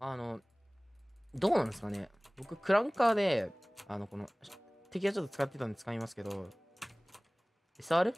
あの、どうなんですかね僕、クランカーで、あの、この、敵はちょっと使ってたんで使いますけど、SR?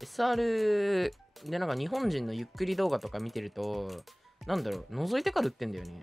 SR でなんか日本人のゆっくり動画とか見てると、なんだろう、覗いてから撃ってんだよね。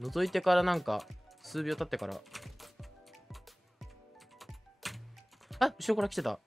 覗いてからなんか、数秒経ってから。あ後ろから来てた。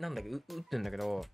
なんだっけ、う撃ってんだけど、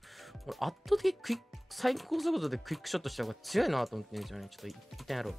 俺圧倒的クイック、最高速度でクイックショットした方が強いなと思ってるんですよね。ちょっと一旦やろう。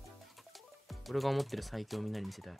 俺が思ってる最強をみんなに見せたい。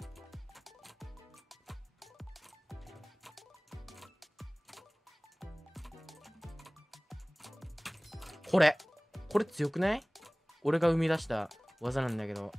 これこれ強くない？俺が生み出した技なんだけど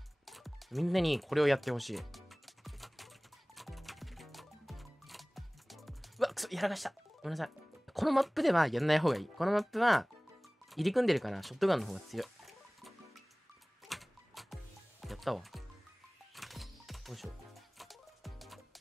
みんなにこれをやってほしいうわくそやらかしたごめんなさいこのマップではやんない方がいい。このマップは入り組んでるからショットガンの方が強い。やったわ。よいしょ。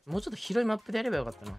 もうちょっと広いマップでやればよかったな。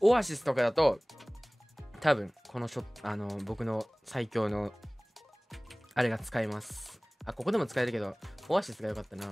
オアシスとかだと多分このショあの僕の最強のあれが使えます。あここでも使えるけどオアシスが良かったな。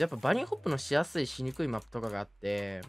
やっぱバニーホップのしやすいしにくいマップとかがあって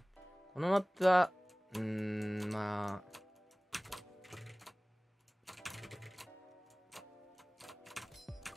このマップはうーんまあ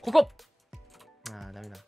ここああダメださ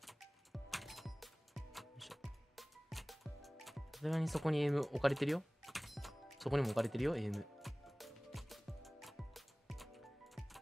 すがにそこに AM 置かれてるよ。そこにも置かれてるよ、AM。で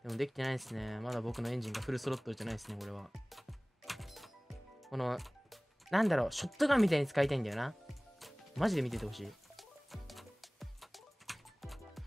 もできてないですね。まだ僕のエンジンがフルスロットルじゃないですね、これは。この、なんだろう、ショットガンみたいに使いたいんだよな。マジで見ててほしい。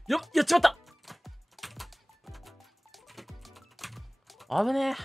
よっやっちまった危ね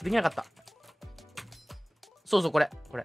え。できなかった。そうそう、これ、これ。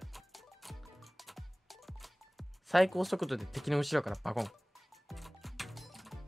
最高速度で敵の後ろからバコン。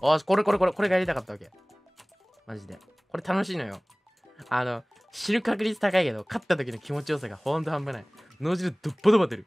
あこれこれこれ、これがやりたかったわけ。マジで。これ楽しいのよ。あの、知る確率高いけど、勝った時の気持ちよさがほんと半端ない。脳汁ドッポドバ出る。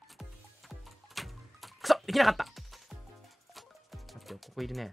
くそできなかった待ってよ、ここいるね。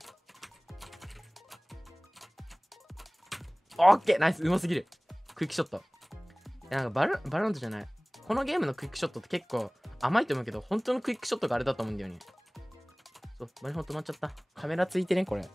オッケーナイスうますぎるクイックショット。なんかバラバラントじゃない。このゲームのクイックショットって結構甘いと思うけど、本当のクイックショットがあれだと思うんだよね。そう、マリホン止まっちゃった。カメラついてね、これ。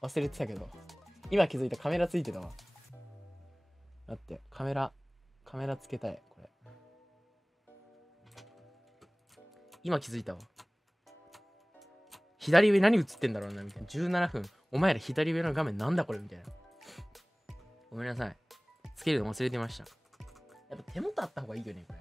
忘れてたけど。今気づいたカメラついてたわ。だって、カメラ、カメラつけたい、これ。今気づいたわ。左上何映ってんだろうな、みたいな。17分。お前ら左上の画面なんだこれみたいな。ごめんなさい。つけるの忘れてました。やっぱ手元あった方がいいよね、こ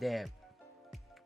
れ。で、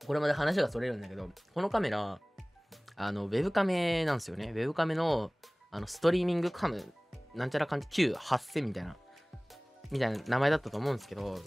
これまで話がそれるんだけど、このカメラ、あの、ウェブカメなんですよね。ウェブカメの、あの、ストリーミングカム、なんちゃらかん9、8000みたいな、みたいな名前だったと思うんですけど、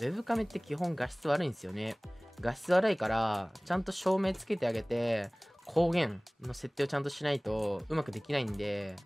ウェブカメって基本画質悪いんですよね。画質悪いから、ちゃんと照明つけてあげて、光源の設定をちゃんとしないとうまくできないんで、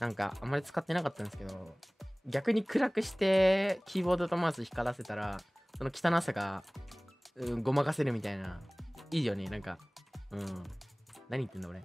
なんかあんまり使ってなかったんですけど、逆に暗くしてキーボードとマウス光らせたら、その汚さがうん、ごまかせるみたいな。いいよね、なんか。うん。何言ってんだ、俺。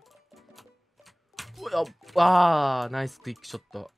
うわわあナイスクイックショット。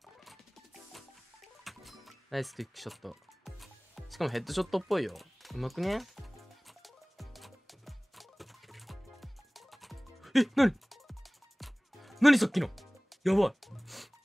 ナイスクイックショット。しかもヘッドショットっぽいよ。うまくね？え、なになにさっきの？やばい。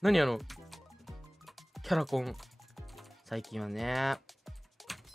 何あの、キャラコン。最近はね、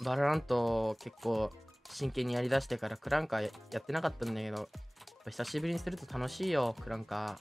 バララント結構真剣にやりだしてからクランカーやってなかったんだけど、久しぶりにすると楽しいよ、クランカ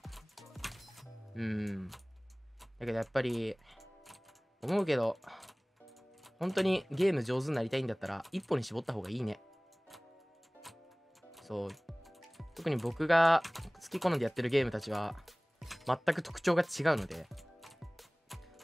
ー。うん。だけどやっぱり、思うけど、本当にゲーム上手になりたいんだったら、一歩に絞った方がいいね。そう。特に僕が好き好んでやってるゲームたちは、全く特徴が違うので、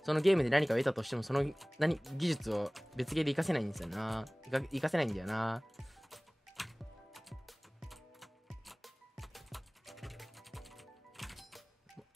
そのゲームで何かを得たとしても、その何技術を別ゲーで活かせないんですよな。活かせないんだよな。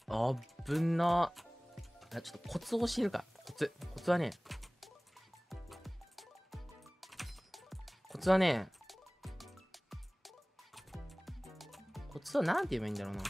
あぶんな。ちょっとコツを教えるか。コツ。コツはね、コツはね、コツは何て言えばいいんだろうな。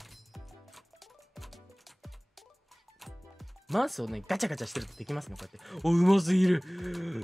マウスをねガチャガチャしてるとできますねこうやって。おうますぎる。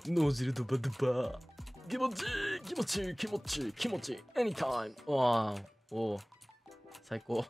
脳汁ドバドバ。気持ちいい気持ちいい気持ちいい気持ちいい。anytime わあお。お最高。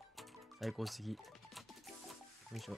最高すぎよいしょ。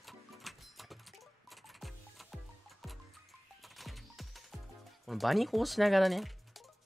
この場に法しながらね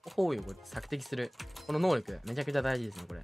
方位をこうやって索敵するこの能力めちゃくちゃ大事ですねこれ。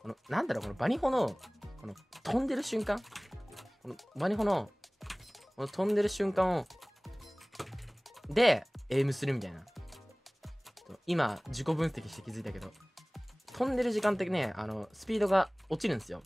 このなんだろうこのバニホのこの飛んでる瞬間。このバニホのこの飛んでる瞬間をでエイムするみたいな。今自己分析して気づいたけど飛んでる時間ってねあのスピードが落ちるんですよ。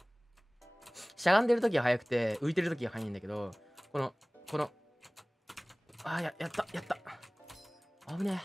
しゃがんでる時は速くて浮いてる時が速いんだけどこのこのあややったやった。危ね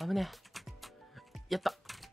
え。危ねえ。やった。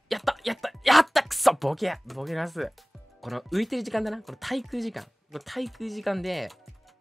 やったやった。やったくそボケボケなす。この浮いてる時間だな。この滞空時間。この滞空時間で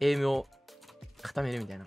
エイムを固めるみたいな。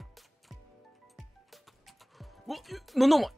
うわえなんだお前。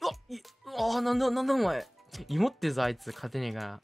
うわいあーなんだなんだお前。芋ってぞあいつ。勝てねえから。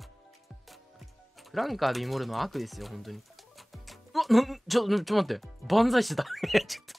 フランカーで芋るのは悪ですよ本当に。うわなんちょちょちょ待って。万歳してた。ちょっと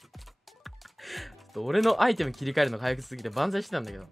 と俺のアイテム切り替えるのが早くすぎて万歳してたんだけど。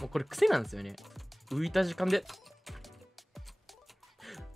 もうこれ癖なんですよね。浮いた時間で。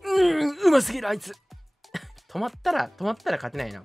うんうますぎるあいつ。止まったら止まったら勝てないな。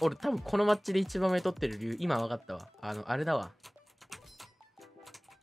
俺多分このマッチで一番目取ってる理由今分かったわ。あのあれだわ。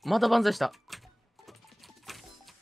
また万歳した。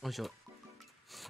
よいしょ。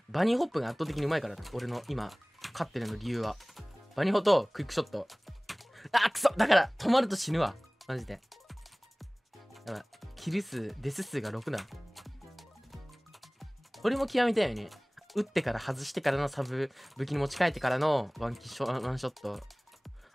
バニーホップが圧倒的にうまいから俺の今勝ってるの理由は。バニホとクイックショット。あくそ。だから止まると死ぬわ。マジで。やばい。キル数デス数が6だ。これも極めたいよね。打ってから外してからのサブ武器に持ち替えてからのワンキショワンショット。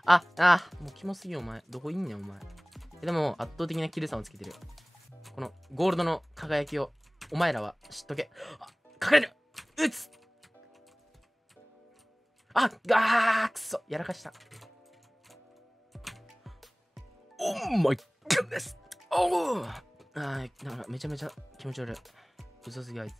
ああもうキモすぎよお前。どこいんねんお前。でも圧倒的なキル差をつけてる。このゴールドの輝きをお前らは知っとけ。あかかれる。打つ。ああーくそ。やらかした。オーマイグッネスおおあーだからめちゃめちゃ気持ち悪い。うざすぎあいつ。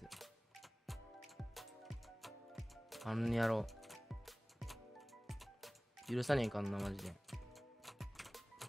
あんやろ許さねえかんなマジで。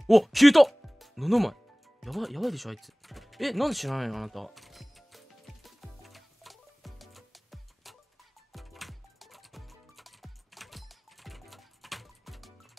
お消えた。なんだお前やばいやばいでしょあいつ。えなんで知らないのあなた。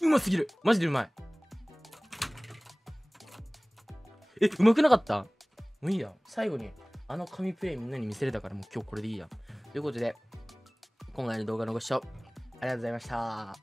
うますぎる。マジでうまいえうまくなかった？もういいや。最後にあの神プレイみんなに見せれたからもう今日これでいいや。ということで今回の動画のご視聴ありがとうございました。